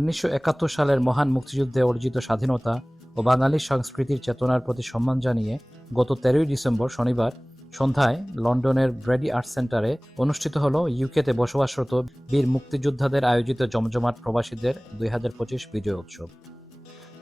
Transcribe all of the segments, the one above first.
উনিশশো একাত্তর সালের মহান মুক্তিযুদ্ধে অর্জিত স্বাধীনতা ও বাঙালি সংস্কৃতির চেতনার প্রতি সম্মান জানিয়ে গত তেরোই ডিসেম্বর শনিবার সন্ধ্যায় লন্ডনের ব্রেডি আর্ট সেন্টারে অনুষ্ঠিত হল ইউকেতে বসবাসরত বীর মুক্তিযোদ্ধাদের আয়োজিত জমজমাট প্রবাসীদের দুই হাজার পঁচিশ বিজয় উৎসব।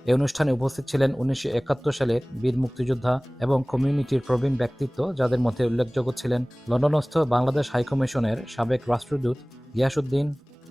এই অনুষ্ঠানে উপস্থিত ছিলেন উনিশশো একাত্তর সালের বীর মুক্তিযোদ্ধা এবং কমিউনিটির প্রবীণ ব্যক্তিত্ব যাদের মধ্যে উল্লেখযোগ্য ছিলেন লন্ডনস্থ বাংলাদেশ হাইকমিশনের সাবেক রাষ্ট্রদূত গিয়াসুদ্দিন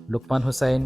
লুকমান হুসাইন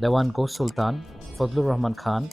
দেওয়ান গৌস সুলতান ফজলুর রহমান খান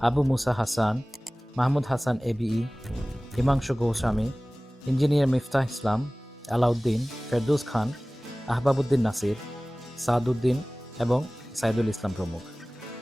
আবু মুসা হাসান মাহমুদ হাসান এবিই হিমাংশু গোস্বামী ইঞ্জিনিয়ার মিফতাহ ইসলাম আলাউদ্দিন ফেরদৌস খান আহবাবুদ্দিন নাসির সাদউদ্দিন এবং সাইদুল ইসলাম প্রমুখ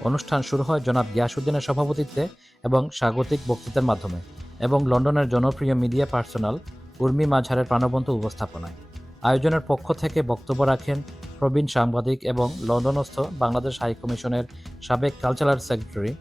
অনুষ্ঠান শুরু হয় জনাব গিয়াসুদ্দিনের সভাপতিত্বে এবং স্বাগতিক বক্তৃতার মাধ্যমে এবং লন্ডনের জনপ্রিয় মিডিয়া পার্সোনাল উর্মি মাঝারের প্রাণবন্ত উপস্থাপনায়। আয়োজনের পক্ষ থেকে বক্তব্য রাখেন প্রবীণ সাংবাদিক এবং লন্ডনস্থ বাংলাদেশ হাইকমিশনের সাবেক কালচারাল সেক্রেটারি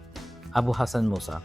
আবু হাসান মুসা।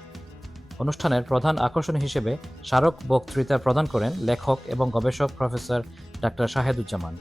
অনুষ্ঠানের প্রধান আকর্ষণ হিসেবে স্মারক বক্তৃতা প্রদান করেন লেখক এবং গবেষক প্রফেসর ডাক্তার শাহেদুজ্জামান।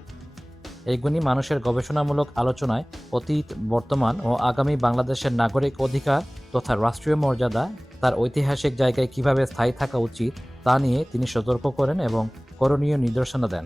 এই গুণী মানুষের গবেষণামূলক আলোচনায় অতীত, বর্তমান ও আগামী বাংলাদেশের নাগরিক অধিকার তথা রাষ্ট্রীয় মর্যাদা, তার ঐতিহাসিক জায়গায় কীভাবে স্থায়ী থাকা উচিত তা নিয়ে তিনি সতর্ক করেন এবং করণীয় নির্দেশনা দেন।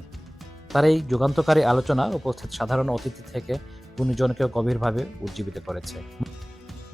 তার এই যুগান্তকারী আলোচনা উপস্থিত সাধারণ অতিথি থেকে গুণীজনকেও গভীরভাবে উজ্জীবিত করেছে।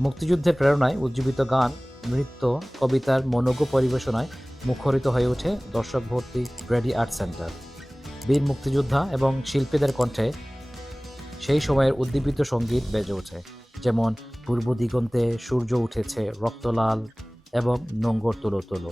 মুক্তিযুদ্ধের প্রেরণায় উজ্জীবিত গান, নৃত্য, কবিতার মনোজ্ঞ পরিবেশনায় মুখরিত হয়ে ওঠে দর্শক ভর্তি ব্রেডি আর্ট সেন্টার। বীর মুক্তিযোদ্ধা এবং শিল্পীদের কণ্ঠে সেই সময়ের উদ্দীপিত সংগীত বেজে ওঠে, যেমন পূর্ব দিগন্তে সূর্য উঠেছে রক্তলাল এবং নোঙ্গর তুলো তুলো।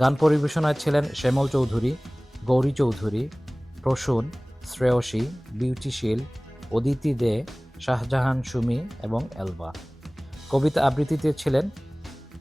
গান পরিবেশনায় ছিলেন শ্যামল চৌধুরী গৌরী চৌধুরী, প্রসূন, শ্রেয়সী, বিউটি বিউটিশীল অদিতি দে, শাহজাহান সুমি এবং এলবা কবিতা আবৃত্তিতে ছিলেন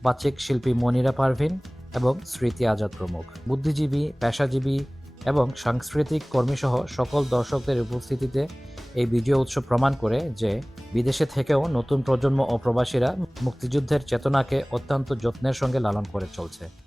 বাচিক শিল্পী মনিরা পারভিন এবং স্মৃতি আজাদ প্রমুখ। বুদ্ধিজীবী, পেশাজীবী এবং সাংস্কৃতিক কর্মীসহ সকল দর্শকদের উপস্থিতিতে এই বিজয় উৎসব প্রমাণ করে যে বিদেশে থেকেও নতুন প্রজন্ম ও প্রবাসীরা মুক্তিযুদ্ধের চেতনাকে অত্যন্ত যত্নের সঙ্গে লালন করে চলছে।